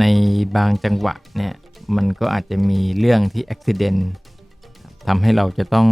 ในบางจังหวะเนี่ยมันก็อาจจะมีเรื่องที่อุบิเหตุทำให้เราจะต้อง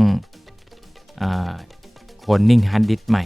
โคนนิ่งฮาร์ดดิสใหม่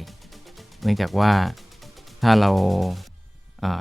เนื่องจากว่าถ้าเรา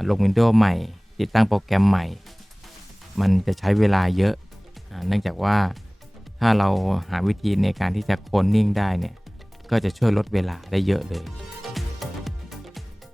ลง Windows ใหม่ ติดตั้งโปรแกรมใหม่ มันจะใช้เวลาเยอะ เนื่องจากว่าถ้าเราหาวิธีในการที่จะโคนนิ่งได้เนี่ย ก็จะช่วยลดเวลาได้เยอะเลย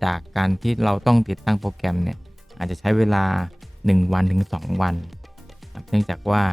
จากการที่เราต้องติดตั้งโปรแกรมเนี่ยอาจจะใช้เวลา 1 วันถึง 2 วัน เนื่องจากว่า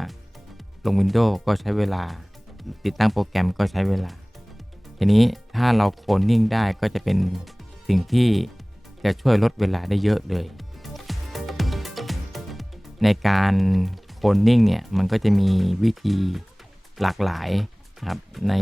ลง Windows ก็ใช้เวลา ติดตั้งโปรแกรมก็ใช้เวลา ทีนี้ถ้าเราโคนนิ่งได้ก็จะเป็นสิ่งที่จะช่วยลดเวลาได้เยอะเลย ในการโคนนิ่งเนี่ยมันก็จะมีวิธีหลากหลายครับใน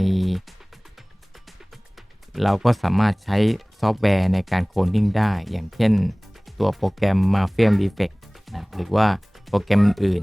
เราก็สามารถใช้ซอฟต์แวร์ในการโคนนิ่งได้ อย่างเช่นตัวโปรแกรม m a f i a m Effect นะหรือว่าโปรแกรมอื่น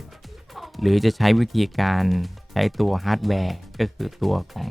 หรือจะใช้วิธีการใช้ตัวฮาร์ดแวร์ก็คือตัวของ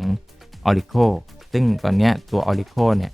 Oracle ซึ่งตอนนี้ตัว Oracle เนี่ย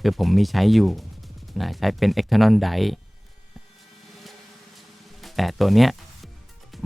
คือผมมีใช้อยู่นะใช้เป็น external drive แต่ตัวเนี้ย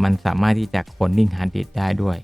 มันสามารถที่จะโคนนิ่งฮาร์ดดิสได้ด้วย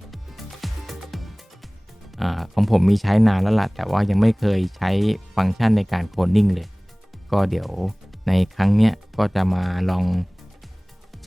อของผมมีใช้นานแล้วล่ะ แต่ว่ายังไม่เคยใช้ฟังก์ชันในการโคนนิ่งเลย ก็เดี๋ยวในครั้งเนี้ยก็จะมาลอง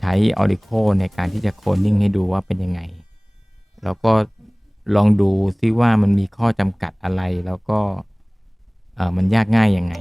ใช้ Oracle ในการที่จะโคนนิ่งให้ดูว่าเป็นยังไง แล้วก็ลองดูซิว่ามันมีข้อจำกัดอะไรแล้วก็มันยากง่ายยังไง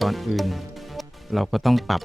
ก่อนอื่น เราก็ต้องปรับ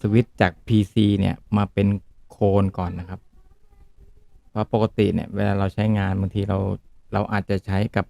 สวิตช์จาก PC เนี่ยมาเป็นโคนก่อนนะครับ เพราะปกติเนี่ยเวลาเราใช้งานบางทีเรา เราอาจจะใช้กับ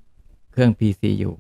เครื่อง PC อยู่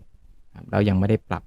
เรายังไม่ได้ปรับ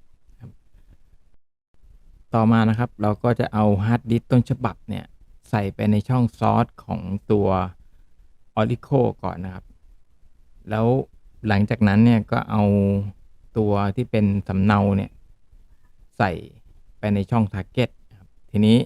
ต่อมานะครับเราก็จะเอาฮาร์ดดิสก์ต้นฉบับเนี่ย ใส่ไปในช่องซอสของตัว Oracle ก่อนนะครับ แล้วหลังจากนั้นเนี่ยก็เอาตัวที่เป็นสำเนาเนี่ย ใส่ไปในช่อง Target ครับทีนี้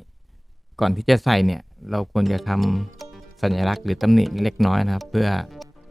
ก่อนที่จะใส่เนี่ย เราควรจะทำสัญลักษณ์หรือตำหนิเล็กน้อยนะครับ เพื่อ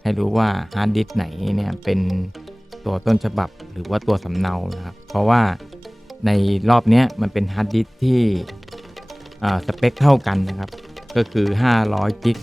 ให้รู้ว่าฮาร์ดดิสก์ไหนเนี่ยเป็นตัวต้นฉบับหรือว่าตัวสำเนานะครับ เพราะว่าในรอบนี้มันเป็นฮาร์ดดิสก์ที่สเปคเท่ากันนะครับ ก็คือ500กิก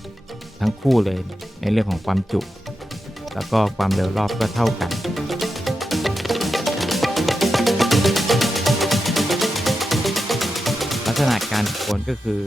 ทั้งคู่เลยในเรื่องของความจุ แล้วก็ความเร็วรอบก็เท่ากัน ลักษณะการโคนก็คือ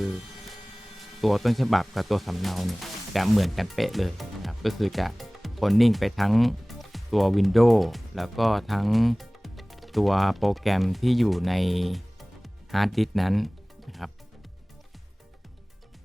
ตัวต้นฉบับกับตัวสำเนาเนี่ยจะเหมือนกันเป๊ะเลย ก็คือจะโคนนิ่งไปทั้งตัว Windows แล้วก็ทั้งตัวโปรแกรมที่อยู่ในฮาร์ดดิสนั้นนะครับ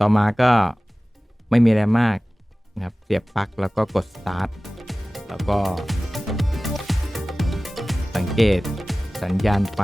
ต่อมาก็ไม่มีอะไรมากนะครับ เสียบปลั๊กแล้วก็กด start แล้วก็ สังเกตสัญญาณไฟ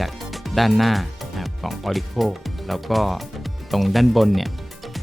จากด้านหน้านะครับของ Oracle แล้วก็ตรงด้านบนเนี่ย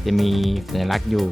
จะมีสัญลักษณ์อยู่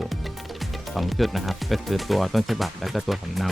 2 จุดนะครับ ก็คือตัวต้นฉบับแล้วก็ตัวสำเนา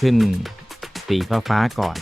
ขึ้นสีฟ้าฟ้าก่อน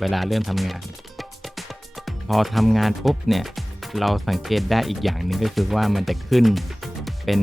เวลาเริ่มทำงาน พอทำงานปุ๊บเนี่ยเราสังเกตได้อีกอย่างหนึ่งก็คือว่ามันจะขึ้นเป็น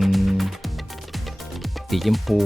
สีชมพู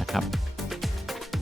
นะครับ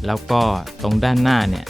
แล้วก็ตรงด้านหน้าเนี่ย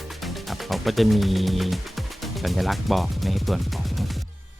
ครับเขาก็จะมีสัญลักษณ์บอกในส่วนของ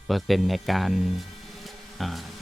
เปอร์เซ็นต์ในการ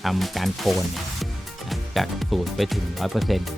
ทำการโคนเนี่ย จากศูนย์ไปถึงร้อยเปอร์เซ็นต์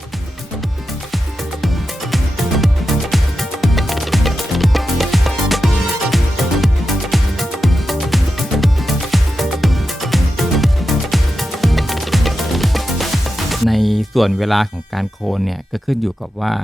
ในส่วนเวลาของการโคนเนี่ยก็ขึ้นอยู่กับว่า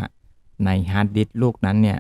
ในฮาร์ดดิสก์ลูกนั้นเนี่ย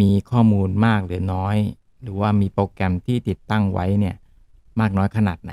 มีข้อมูลมากหรือน้อย หรือว่ามีโปรแกรมที่ติดตั้งไว้เนี่ยมากน้อยขนาดไหน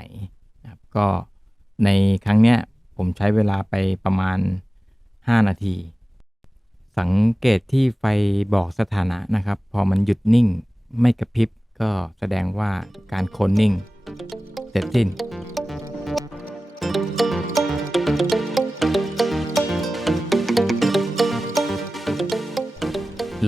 นะครับก็ในครั้งเนี้ย ผมใช้เวลาไปประมาณ 5 นาที สังเกตที่ไฟบอกสถานะนะครับ พอมันหยุดนิ่งไม่กระพริบก็แสดงว่าการโคนนิ่ง เสร็จสิ้น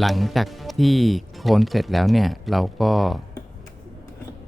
หลังจากที่โคนเสร็จแล้วเนี่ย เราก็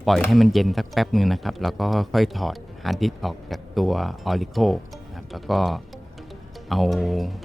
ปล่อยให้มันเย็นสักแป๊บหนึ่งนะครับ แล้วก็ค่อยถอด ฮาร์ดดิสก์ออกจากตัว Oracle นะครับแล้วก็เอา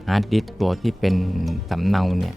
ฮาร์ดดิสก์ตัวที่เป็นสำเนาเนี่ย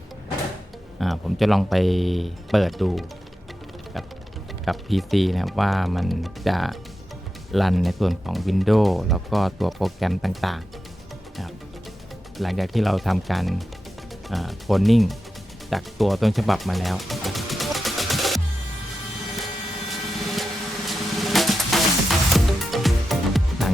ผมจะลองไปเปิดดูกับกับ PC นะครับว่ามันจะรันในส่วนของ Windows แล้วก็ตัวโปรแกรมต่างๆนะครับหลังจากที่เราทำการโคลนนิ่งจากตัวต้นฉบับมาแล้ว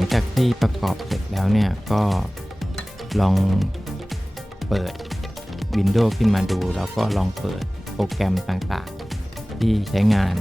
งจากที่ประกอบเสร็จแล้วเนี่ยก็ลองเปิด Windows ขึ้นมาดู แล้วก็ลองเปิดโปรแกรมต่างๆ ที่ใช้งาน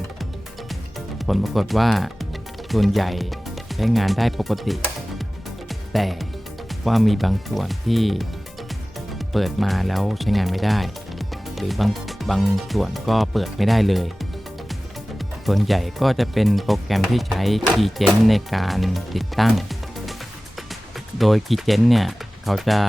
ผลปรากฏว่าส่วนใหญ่ใช้งานได้ปกติ แต่ว่ามีบางส่วนที่เปิดมาแล้วใช้งานไม่ได้ หรือบางบางส่วนก็เปิดไม่ได้เลย ส่วนใหญ่ก็จะเป็นโปรแกรมที่ใช้ Keygen ในการติดตั้ง โดย Keygen เนี่ยเขาจะ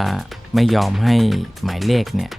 ไม่ยอมให้หมายเลขเนี่ย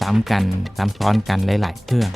ซ้ำกันซ้ำซ้อนกันหลายๆเครื่อง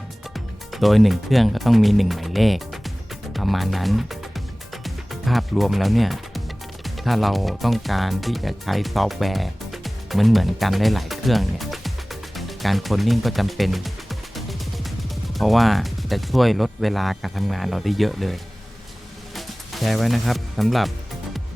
โดย 1 เครื่องก็ต้องมี 1 หมายเลข ประมาณนั้น ภาพรวมแล้วเนี่ย ถ้าเราต้องการที่จะใช้ซอฟต์แวร์เหมือนเหมือนๆกันหลายๆเครื่องเนี่ย การโคนนิ่งก็จำเป็น เพราะว่าจะช่วยลดเวลาการทำงานเราได้เยอะเลย แชร์ไว้นะครับสำหรับ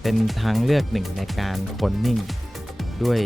เป็นทางเลือกหนึ่งในการคนนิ่งด้วย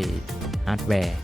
ฮาร์ดแวร์